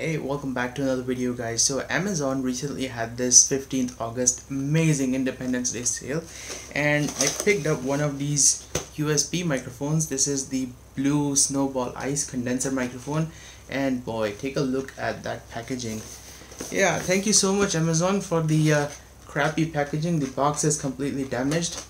Hey, welcome back to another video guys. So Amazon recently had this 15th August amazing Independence Day sale and I picked up one of these USB microphones. This is the Blue Snowball Ice condenser microphone and boy, take a look at that packaging. Yeah, thank you so much Amazon for the uh, crappy packaging. The box is completely damaged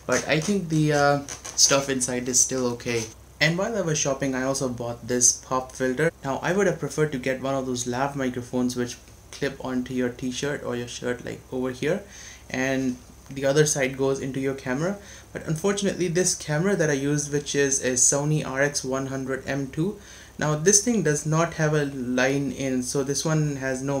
but I think the uh, stuff inside is still okay. And while I was shopping, I also bought this pop filter. Now, I would have preferred to get one of those lav microphones which clip onto your t-shirt or your shirt like over here. And the other side goes into your camera. But unfortunately this camera that I used which is a Sony RX100M2 now this thing does not have a line in so this one has no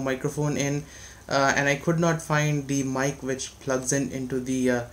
microphone in. Uh, and I could not find the mic which plugs in into the uh,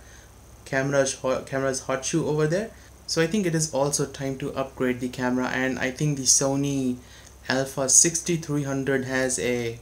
camera's, camera's hot shoe over there so I think it is also time to upgrade the camera and I think the Sony Alpha 6300 has a,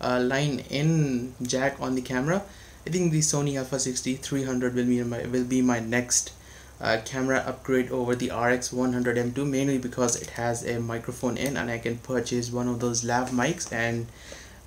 line in jack on the camera. I think the Sony Alpha 6300 will be my will be my next uh, camera upgrade over the RX 100 M2 mainly because it has a microphone in and I can purchase one of those lav mics and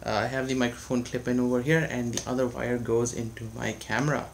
uh, I have the microphone clip in over here and the other wire goes into my camera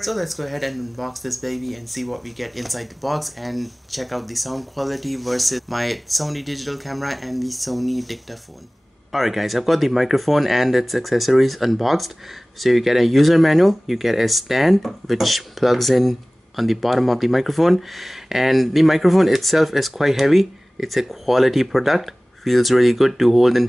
so let's go ahead and unbox this baby and see what we get inside the box and check out the sound quality versus my Sony digital camera and the Sony dictaphone. Alright guys, I've got the microphone and its accessories unboxed. So you get a user manual, you get a stand which plugs in on the bottom of the microphone and the microphone itself is quite heavy. It's a quality product feels really good to hold in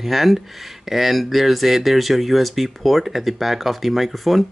hand and there's a there's your USB port at the back of the microphone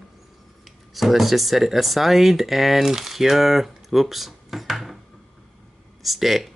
so let's just set it aside and here whoops stay.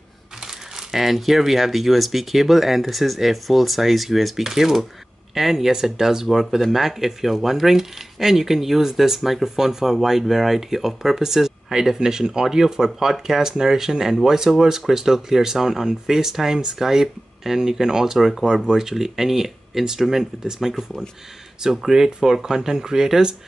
And here we have the USB cable and this is a full-size USB cable. And yes it does work with a Mac if you're wondering. And you can use this microphone for a wide variety of purposes. High definition audio for podcast narration and voiceovers crystal clear sound on FaceTime Skype and you can also record virtually any instrument with this microphone. So great for content creators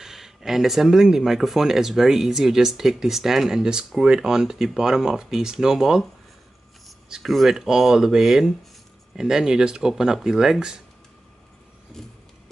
and assembling the microphone is very easy. You just take the stand and just screw it onto the bottom of the snowball. Screw it all the way in. And then you just open up the legs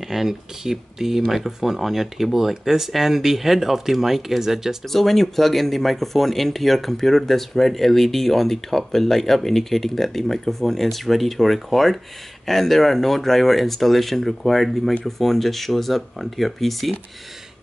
and keep the microphone on your table like this. And the head of the mic is adjustable. So when you plug in the microphone into your computer this red led on the top will light up indicating that the microphone is ready to record. And there are no driver installation required. The microphone just shows up onto your pc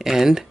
and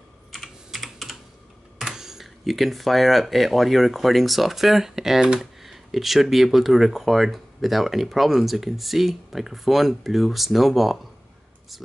you can fire up a audio recording software and it should be able to record without any problems. You can see microphone blue snowball.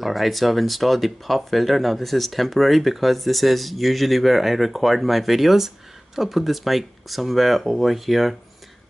Alright so I've installed the pop filter. Now this is temporary because this is usually where I record my videos. So I'll put this mic somewhere over here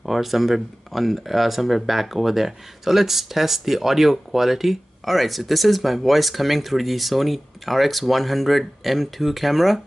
or somewhere on uh, somewhere back over there. So let's test the audio quality. Alright, so this is my voice coming through the Sony RX100 M2 camera.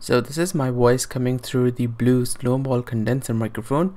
So this is my voice coming through the blue snowball condenser microphone.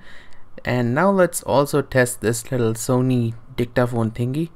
And now let's also test this little Sony dictaphone thingy.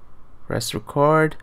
Press record.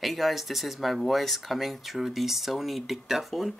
Hey guys, this is my voice coming through the Sony dictaphone.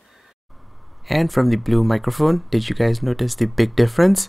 And from the blue microphone, did you guys notice the big difference?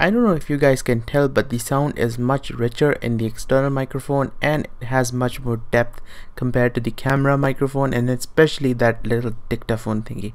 I don't know if you guys can tell but the sound is much richer in the external microphone and it has much more depth compared to the camera microphone and especially that little dictaphone thingy.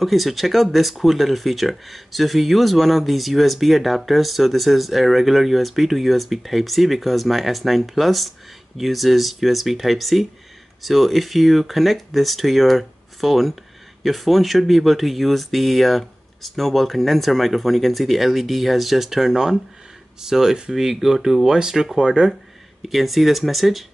Okay, so check out this cool little feature. So if you use one of these USB adapters, so this is a regular USB to USB Type-C because my S9 Plus uses USB Type-C. So if you connect this to your phone, your phone should be able to use the uh, snowball condenser microphone. You can see the LED has just turned on. So if we go to voice recorder you can see this message.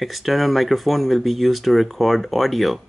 External microphone will be used to record audio.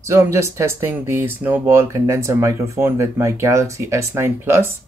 So I'm just testing the snowball condenser microphone with my Galaxy S9 Plus.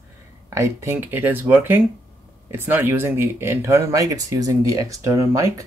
I think it is working. It's not using the internal mic it's using the external mic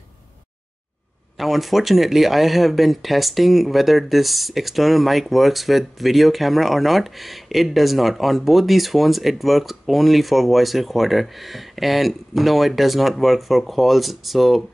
now unfortunately I have been testing whether this external mic works with video camera or not. It does not. On both these phones it works only for voice recorder and no it does not work for calls so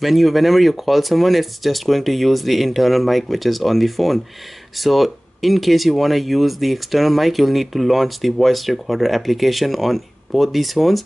when you whenever you call someone it's just going to use the internal mic which is on the phone. So in case you want to use the external mic you'll need to launch the voice recorder application on both these phones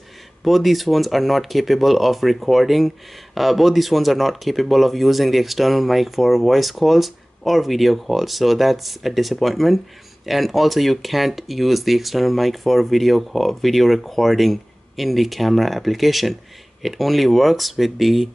both these phones are not capable of recording uh, both these phones are not capable of using the external mic for voice calls or video calls. So that's a disappointment. And also you can't use the external mic for video call video recording in the camera application. It only works with the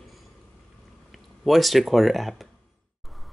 voice recorder app.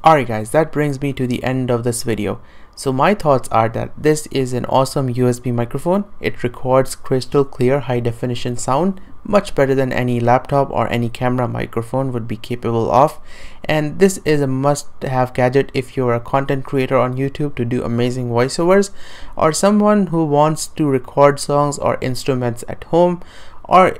Alright guys that brings me to the end of this video so my thoughts are that this is an awesome USB microphone. It records crystal clear high definition sound much better than any laptop or any camera microphone would be capable of and this is a must have gadget if you're a content creator on YouTube to do amazing voiceovers or someone who wants to record songs or instruments at home or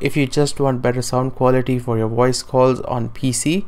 if you just want better sound quality for your voice calls on PC.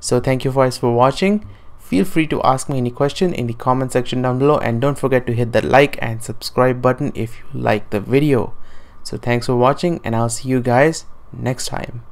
So thank you guys for watching. Feel free to ask me any question in the comment section down below and don't forget to hit that like and subscribe button if you like the video. So thanks for watching and I'll see you guys next time.